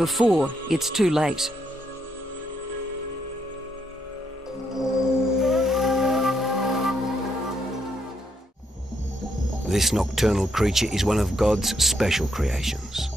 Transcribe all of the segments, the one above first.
before it's too late. This nocturnal creature is one of God's special creations.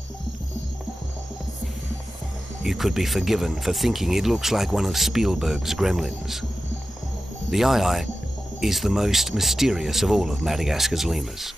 You could be forgiven for thinking it looks like one of Spielberg's gremlins. The aye is the most mysterious of all of Madagascar's lemurs.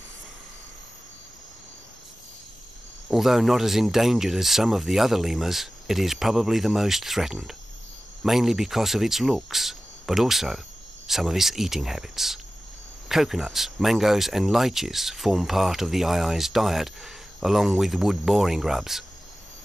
Although not as endangered as some of the other lemurs, it is probably the most threatened, mainly because of its looks, but also some of its eating habits. Coconuts, mangoes and lychees form part of the aye-aye's diet, along with wood boring grubs.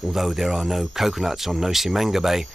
Although there are no coconuts on Nosy Mangabe,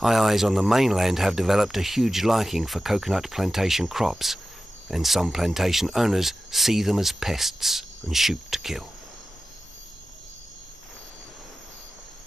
aye-ayes on the mainland have developed a huge liking for coconut plantation crops, and some plantation owners see them as pests and shoot to kill.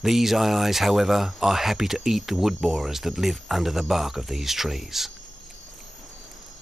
These aye's, however, are happy to eat the wood borers that live under the bark of these trees.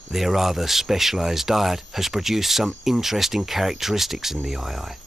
Their rather specialised diet has produced some interesting characteristics in the aye.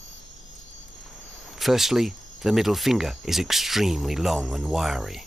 Firstly, the middle finger is extremely long and wiry.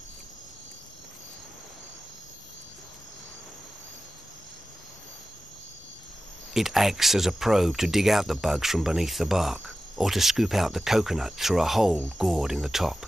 It acts as a probe to dig out the bugs from beneath the bark, or to scoop out the coconut through a hole gored in the top.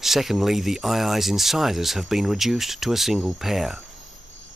Secondly, the aye's incisors have been reduced to a single pair.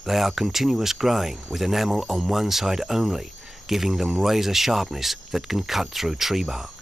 They are continuous growing with enamel on one side only, giving them razor sharpness that can cut through tree bark.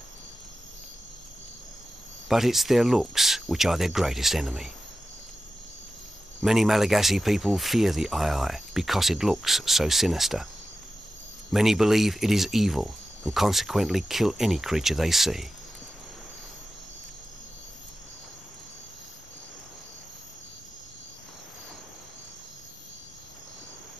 But it's their looks which are their greatest enemy. Many Malagasy people fear the aye because it looks so sinister. Many believe it is evil and consequently kill any creature they see.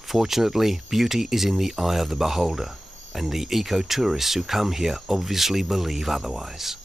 Fortunately, beauty is in the eye of the beholder, and the eco-tourists who come here obviously believe otherwise.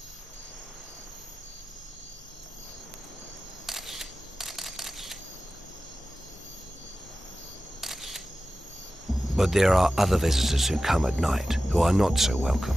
But there are other visitors who come at night who are not so welcome.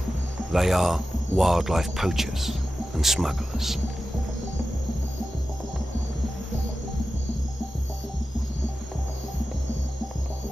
They are wildlife poachers and smugglers.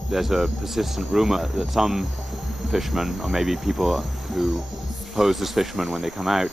there's a persistent rumor that some fishermen, or maybe people who pose as fishermen when they come out,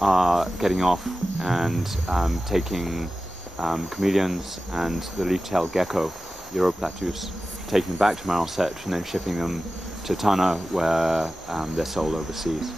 are getting off and um, taking um, chameleons and the leaf-tailed gecko, Uroplatus, taking them back to Maroantsetra and then shipping them to Tana where um, they're sold overseas.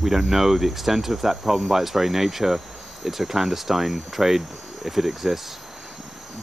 We don't know the extent of that problem by its very nature. It's a clandestine trade if it exists,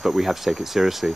but we have to take it seriously.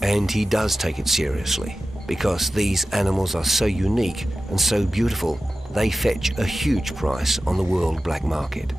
And he does take it seriously, because these animals are so unique and so beautiful, they fetch a huge price on the world black market.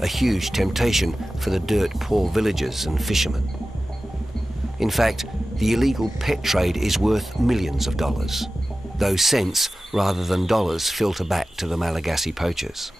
A huge temptation for the dirt poor villagers and fishermen. In fact, the illegal pet trade is worth millions of dollars, though cents rather than dollars filter back to the Malagasy poachers.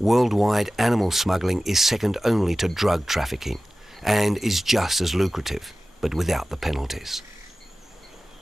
Worldwide animal smuggling is second only to drug trafficking and is just as lucrative, but without the penalties.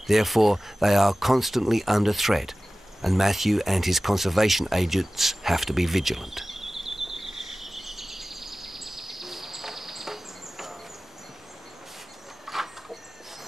Therefore, they are constantly under threat, and Matthew and his conservation agents have to be vigilant.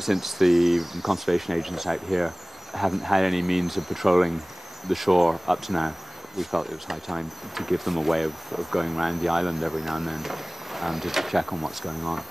Since the conservation agents out here haven't had any means of patrolling the shore up to now, we felt it was high time to give them a way of, of going around the island every now and then um, to check on what's going on.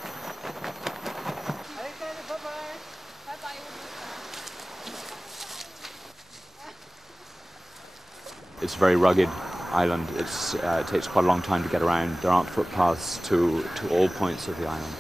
It's a very rugged island. Uh, it takes quite a long time to get around. There aren't footpaths to, to all points of the island.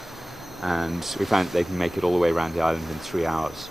And we found they can make it all the way around the island in three hours,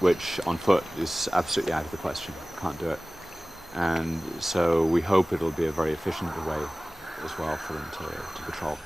which on foot is absolutely out of the question. Can't do it. And so we hope it'll be a very efficient way as well for them to, to patrol.